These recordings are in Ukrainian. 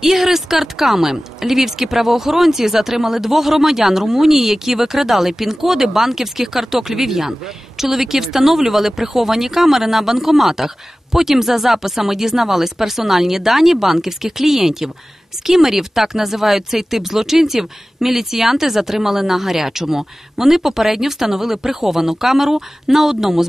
Ігри з картками. Львівські правоохоронці затримали двох громадян Румунії, які викрадали пін-коди банківських карток львів'ян. Чоловіки встановлювали приховані камери на банкоматах. Потім за записами дізнавались персональні дані банківських клієнтів. Скімерів, так називають цей тип злочинців, міліціянти затримали на гарячому. Вони попередньо встановили приховану камеру на одному з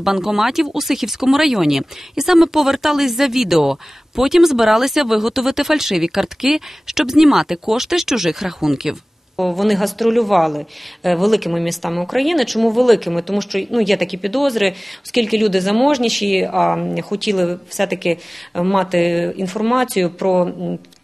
банкоматів у Сихівському районі і саме повертались за відео. Потім збиралися виготовити фальшиві картки, щоб знімати кошти з чужих рахунків. Вони гастролювали е, великими містами України. Чому великими? Тому що ну є такі підозри, оскільки люди заможніші, а хотіли все-таки мати інформацію про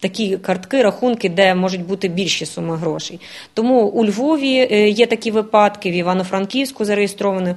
такі картки, рахунки, де можуть бути більші суми грошей. Тому у Львові е, є такі випадки, в Івано-Франківську зареєстровані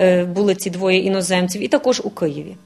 е, були ці двоє іноземців, і також у Києві.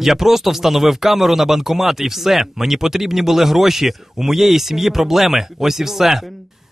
Я просто встановив камеру на банкомат і все. Мені потрібні були гроші. У моєї сім'ї проблеми. Ось і все.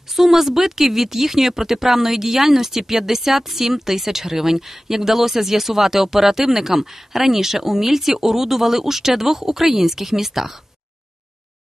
Сума збитків від їхньої протиправної діяльності 57 тисяч гривень. Як вдалося з'ясувати оперативникам, раніше умільці орудували у ще двох українських містах.